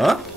어?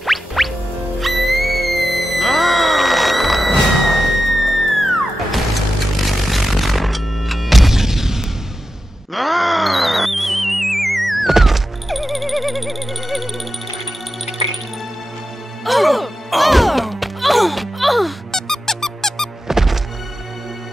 Huh?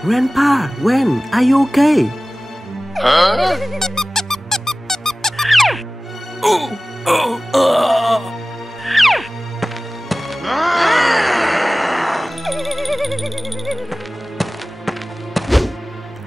Grandpa, when are you okay?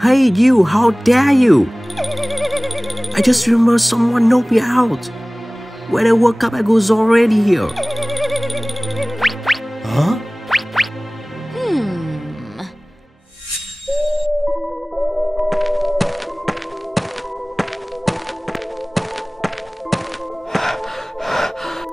Hey you, how dare you? I just remember someone knocked me out. When I woke up, I was already here. Huh? Hmm.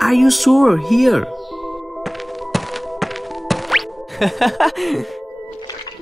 Are you sure? Here.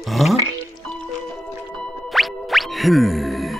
Huh? Hmm.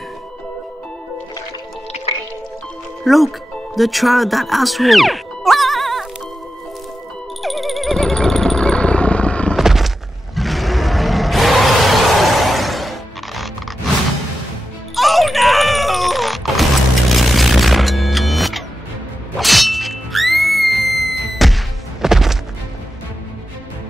Look, the trial that asshole.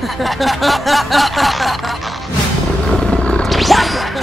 what?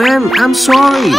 Gwen, I'm sorry.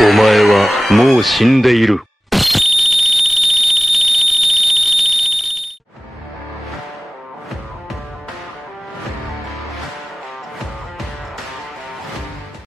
お前はもう死んでいる